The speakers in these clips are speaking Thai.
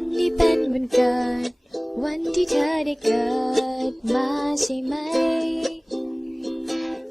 วันนี้เป็นวันเกิด วันที่เธอได้เกิดมาใช่ไหม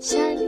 ฉัน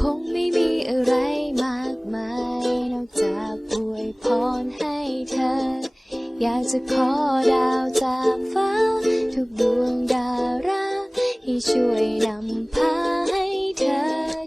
คงไม่มีอะไรมากมาย นอกจากอวยพรให้เธอ อยากจะขอดาวจากฟ้า ทุกดวงดาราให้ช่วยนำพาให้เธอ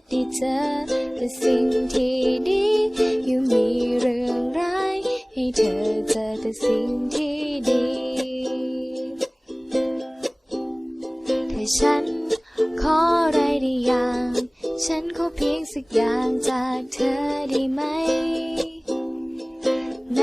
ได้เจอแต่สิ่งที่ดี เธอเจอแต่สิ่งที่ดี ถ้าฉันขออะไรได้อย่าง ฉันขอเพียงสักอย่างจากเธอได้ไหม ใน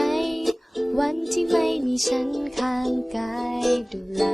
วันที่ไม่มีฉันข้างกายดูแล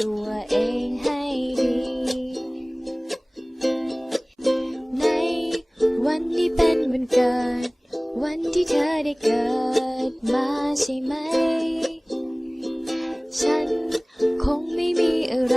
ตัวเองให้ดี ในวันนี้เป็นวันเกิด วันที่เธอได้เกิดมาใช่ไหม ฉันคงไม่มีอะไร